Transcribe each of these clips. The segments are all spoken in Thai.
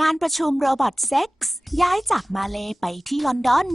งานประชุมโรบอทเซ็กซ์ย้ายจากมาเลไปที่ลอนดอน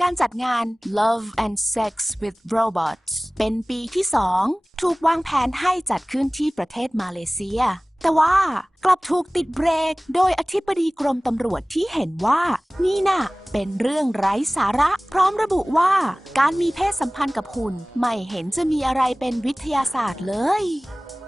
การจัดงาน Love and Sex with Robots เป็นปีที่สองถูกวางแผนให้จัดขึ้นที่ประเทศมาเลเซีย แต่ว่ากลับถูกติดเบรก โดยอธิบดีกรมตำรวจที่เห็นว่า นี่น่ะ เป็นเรื่องไร้สาระ พร้อมระบุว่า การมีเพศสัมพันธ์กับหุ่น ไม่เห็นจะมีอะไรเป็นวิทยาศาสตร์เลย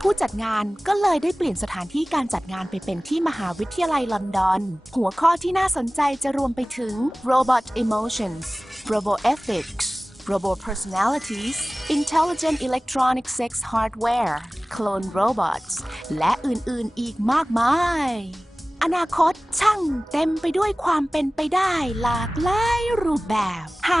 ผู้จัดงานก็เลยได้เปลี่ยนสถานที่การจัดงานไปเป็นที่มหาวิทยาลัยลอนดอน หัวข้อที่น่าสนใจจะรวมไปถึง Robot Emotions Robo Ethics Robo Personalities Intelligent Electronic Sex Hardware Clone Robots และอื่นๆ อีกมากมาย อนาคตช่างเต็มไปด้วยความเป็นไปได้หลากหลายรูปแบบ หา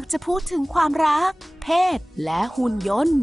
กจะพูดถึงความรัก เพศ และหุ่นยนต์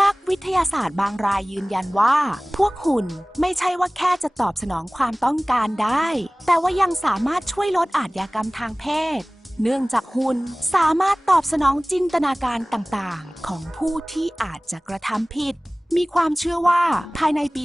นักวิทยาศาสตร์บางรายยืนยันว่า พวกหุ่นไม่ใช่ว่าแค่จะตอบสนองความต้องการได้ แต่ว่ายังสามารถช่วยลดอาชญากรรมทางเพศเนื่องจากหุ่นสามารถตอบสนองจินตนาการต่างๆ ของผู้ที่อาจจะกระทำผิด มีความเชื่อว่าภายในปี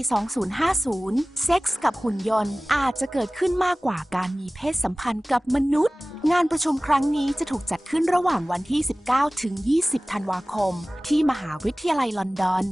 2050 เซ็กส์กับหุ่นยนต์อาจจะเกิดขึ้นมากกว่าการมีเพศสัมพันธ์กับมนุษย์ งานประชุมครั้งนี้จะถูกจัดขึ้นระหว่างวันที่ 19 ถึง 20 ธันวาคม ที่มหาวิทยาลัยลอนดอน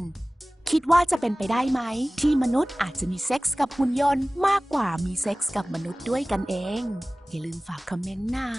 คิดว่าจะเป็นไปได้ไหม ที่มนุษย์อาจจะมีเซ็กส์กับหุ่นยนต์มากกว่ามีเซ็กส์กับมนุษย์ด้วยกันเอง อย่าลืมฝากคอมเมนต์นะ